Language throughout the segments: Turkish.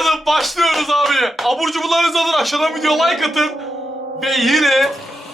Başladım. Başlıyoruz abi. Abur cuburlarınızı alın. Aşağıdan video like atın. Ve yine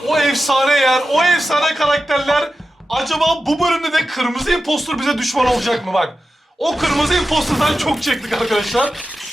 o efsane yer, o efsane karakterler acaba bu bölümde de kırmızı impostor bize düşman olacak mı bak. O kırmızı impostordan çok çektik arkadaşlar.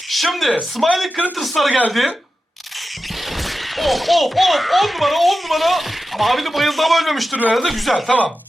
Şimdi Smiley Critters'lar geldi. Of of of 10 numara 10 numara. Mavi de bayıldı ama ölmemiştir herhalde. Güzel tamam.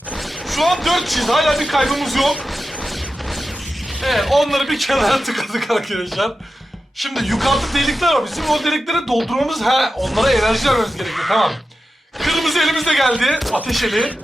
Şu an 4 çiz hala bir kaybımız yok. Evet onları bir kenara tıkadık arkadaşlar. Şimdi yukarıda delikler var. Bizim o delikleri doldurmamız ha onlara enerji vermemiz gerekiyor tamam. Kırmızı elimizde geldi. Ateşeli.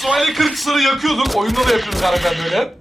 Smiley kırıkçıları yakıyorduk. Oyunda da yapıyoruz galiba böyle.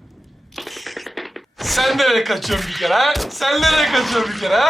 Sen nereye kaçıyorsun bir kere? Sen nereye kaçıyorsun bir kere?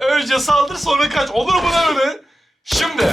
Önce saldır sonra kaç. Olur mu lan öyle? Şimdi.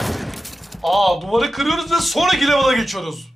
Aa duvarı kırıyoruz ve sonraki level'a geçiyoruz.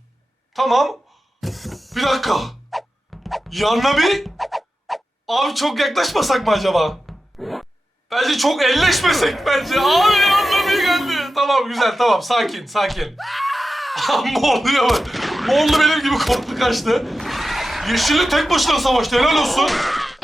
Tamam. Bir dakika. Yanına bir... Abi çok yaklaşmasak mı acaba? Bence çok elleşmesek bence. Abi bir geldi. Tamam güzel tamam sakin sakin. Morlu ya bak. Morlu benim gibi korktu kaçtı. Yeşilli tek başına savaştı helal olsun.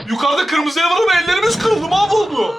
Yukarıda kırmızı ev var ama ellerimiz kırıldı mahvoldu.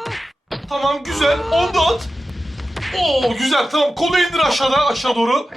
Tamam güzel. Onu da at. Oo güzel tamam kolu indir aşağıda aşağı doğru.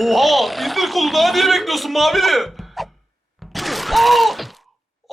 Oha indir kolu daha niye bekliyorsun mavili? Aa!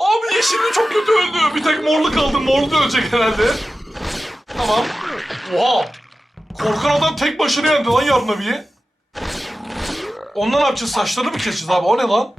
Abi yeşilli çok kötü öldü. Bir tek morlu kaldı. Morlu da ölecek herhalde. Tamam. Oha. Korkan adam tek başına yendi lan yarın abiyi. Ondan ne yapacağız? Saçlarını mı keseceğiz abi? O ne lan?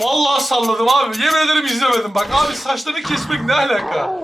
Vallahi salladım abi. Yemin ederim izlemedim. Bak abi saçlarını kesmek ne alaka?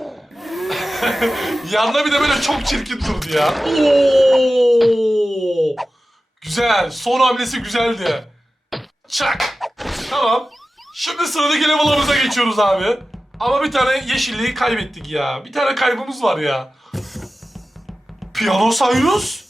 Yanına bir de böyle çok çirkin durdu ya. Oo! Güzel. Son hamlesi güzeldi. Çak. Tamam. Şimdi sıradaki level'ımıza geçiyoruz abi. Ama bir tane yeşilliği kaybettik ya. Bir tane kaybımız var ya. Piyano Cyrus?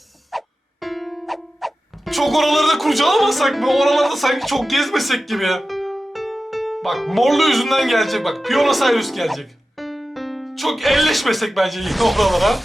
Çok oraları da kurcalamasak mı? Oralarda sanki çok gezmesek gibi. Bak morlu yüzünden gelecek bak. Piyano Cyrus gelecek. Çok elleşmesek bence yine oralara.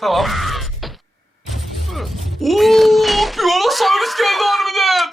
Tamam. Oo, Piyano Cyrus geldi harbiden.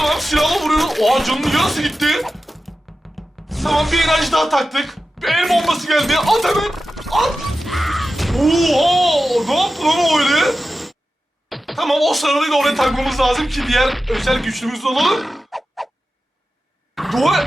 Tamam silahla vuruyoruz. Oha canının yarısı gitti. Tamam bir enerji daha taktık. Bir el bombası geldi. At hemen. At. Oha ne yaptı lan o öyle? Tamam o sarılıyı da oraya takmamız lazım ki diğer özel güçlümüz olalım. Doğa...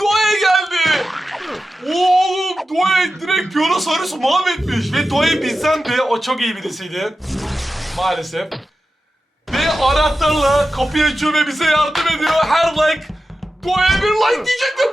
Doğa geldi. Oğlum Doğa direkt Piyano Sarısı mahvetmiş. Ve Doğa bizden de o çok iyi birisiydi. Maalesef. Anahtarla kapıyı açıyor ve bize yardım ediyor. Her like Doğa'ya bir like diyecektim.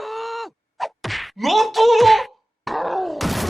Ne yaptı onu?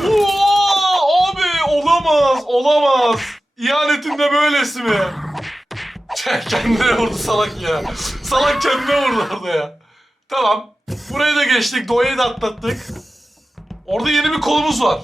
Oo, abi olamaz, olamaz. İhanetinde böylesi mi? kendine vurdu salak ya. Salak kendine vurdu orada ya. Tamam. Burayı da geçtik. Doğayı da atlattık. Orada yeni bir kolumuz var.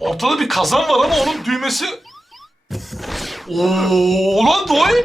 Ortada bir kazan var ama onun düğmesi... Oo, lan Doğay!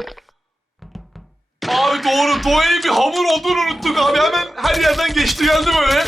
Abi doğru, Doğay'ın bir hamur olduğunu unuttuk abi. Hemen her yerden geçti geldi böyle.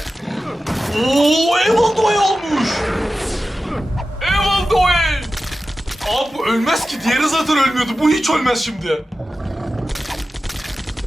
Oo, Eval Doğay olmuş. Eval Doğay! Abi bu ölmez ki. Diğeri zaten ölmüyordu. Bu hiç ölmez şimdi.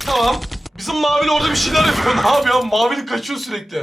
Tamam. Bizim Mavili orada bir şeyler yapıyor. Ne yapıyor? Mavili kaçıyor sürekli.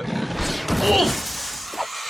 Of!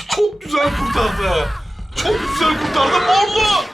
Çok güzel kurtardı. Çok güzel kurtardı. Morlu!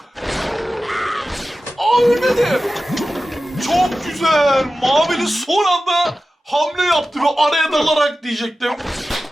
Aa ölmedi. Çok güzel. Mavili son anda hamle yaptı ve araya dalarak diyecektim.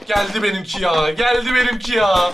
Geldi benimki ya. Geldi benimki ya.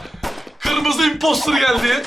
Kırmızı imposter geldi.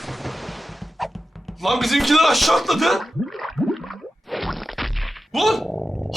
Lan bizimkiler aşağı atladı. Lan!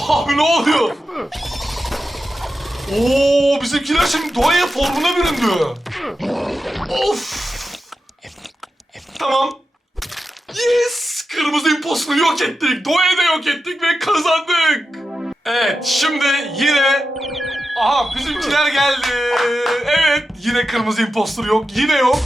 Abi ne oluyor? Oo bizimkiler şimdi doğaya formuna büründü. Of! Tamam. Yes! Kırmızı impostoru yok ettik. Doğayı da yok ettik ve kazandık. Evet şimdi yine... Aha bizimkiler geldi. Evet yine kırmızı impostor yok. Yine yok.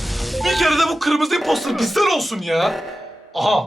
Bir kere de bu kırmızı impostor bizden olsun ya. Aha.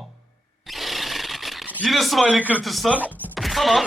Yine Smiley Critters'lar. Tamam.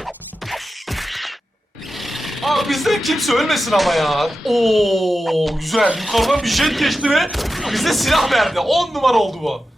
Aa bizden kimse ölmesin ama ya. Oo güzel. Yukarıdan bir jet geçti ve bize silah verdi. 10 numara oldu bu.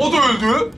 O da öldü.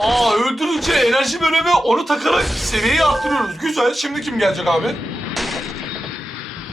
Aa öldürünce enerji bölümü onu takarak seviyeyi arttırıyoruz. Güzel. Şimdi kim gelecek abi?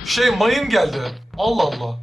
Şey mayın geldi. Allah Allah.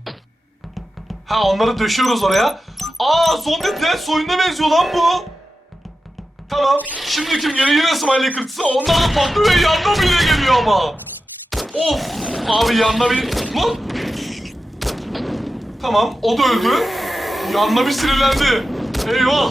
Ha onları döşüyoruz oraya. Aa zombi death soyuna benziyor lan bu. Tamam. Şimdi kim geliyor? Yine smiley kırtısı. Onlar da patlıyor ve yanına biri geliyor ama. Of. Abi yanına bir... Lan. Tamam o da öldü. Yanına bir sinirlendi. Eyvah.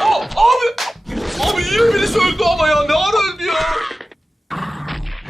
Abi. Abi yine birisi öldü ama ya. Ne ara öldü ya?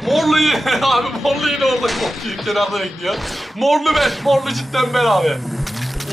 Morlu abi Morlu yine orada kokuyor. Kenarda bekliyor. Morlu ben. Morlu cidden ben abi.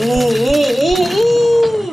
Oo, oo, oo, oo.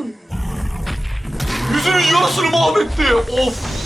Yüzünün yarısını mahvetti. Of.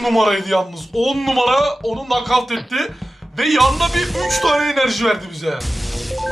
10 numaraydı yalnız. 10 numara onu nakavt etti. Ve yanına bir 3 tane enerji verdi bize.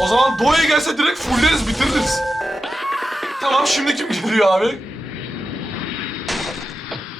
O zaman Doğa'ya gelse direkt fulleriz bitiririz. Tamam şimdi kim geliyor abi?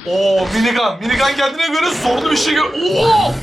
Oo minigun. Minigun geldiğine göre zorlu bir şey. Oo!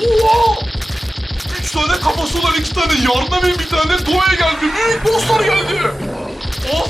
Oo! Üç tane kafası olan iki tane yardım ve bir tane Doğa'ya geldi. Büyük bosslar geldi. Of!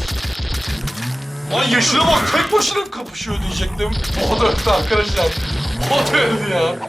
Lan yeşile bak tek başına kapışıyor diyecektim. O da öldü arkadaşlar. O da öldü ya.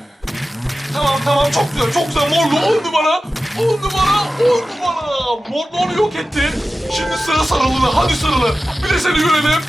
Tamam tamam çok güzel çok güzel morlu 10 numara 10 numara 10 numara Morlu onu yok etti Şimdi sıra sarılıda hadi sarılı Bir de seni görelim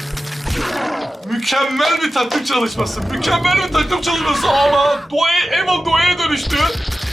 Mükemmel bir takım çalışması Mükemmel bir takım çalışması ama Doğa'ya Evan Doğa'ya dönüştü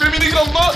Ve minigunla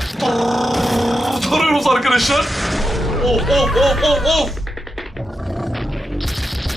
tarıyoruz arkadaşlar Of of of of of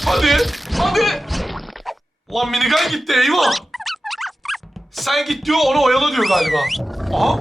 Hadi hadi Lan minigun gitti eyvah sen git diyor onu oyala diyor galiba. Aha.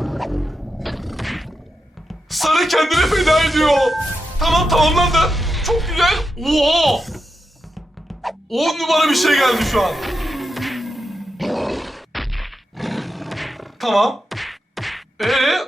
Sarı kendini feda ediyor. Tamam tamamlandı. Çok güzel. Oo. 10 numara bir şey geldi şu an. Tamam. Ee?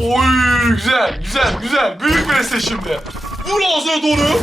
Oy güzel güzel güzel. Büyük mesele şimdi. Vur ağzına doğru.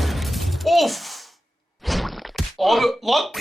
Of. Abi lan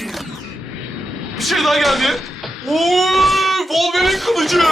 bir şey daha geldi. Oy, Wolverine kılıcı.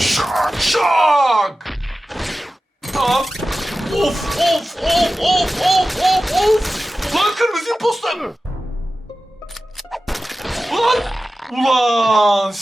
Şak şak. Tamam. Of of of of of of.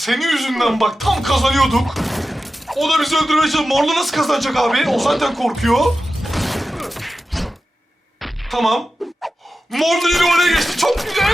Senin yüzünden bak tam kazanıyorduk. O da bizi öldürmeye çalışıyor. Morlu nasıl kazanacak abi? O zaten korkuyor. Tamam. Morlu yine oraya geçti. Çok güzel.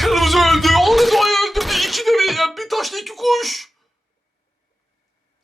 Kırmızı öldü. Onu da öldürdü. İki de bir, ya bir taşla iki kuş.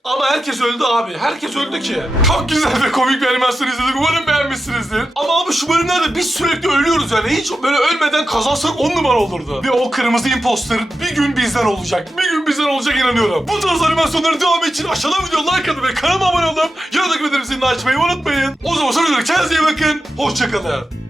Ama herkes öldü abi. Herkes öldü ki. Çok güzel ve komik bir animasyon izledik. Umarım beğenmişsinizdir. Ama abi şu bölümlerde biz sürekli ölüyoruz yani. Hiç böyle ölmeden kazansak on numara olurdu. Ve o kırmızı imposter bir gün bizden olacak. Bir gün bizden olacak inanıyorum. Bu tarz animasyonların devamı için aşağıda video like atın ve kanalıma abone olup yanındaki bildirim zilini açmayı unutmayın. O zaman sonra kendinize iyi bakın. Hoşçakalın.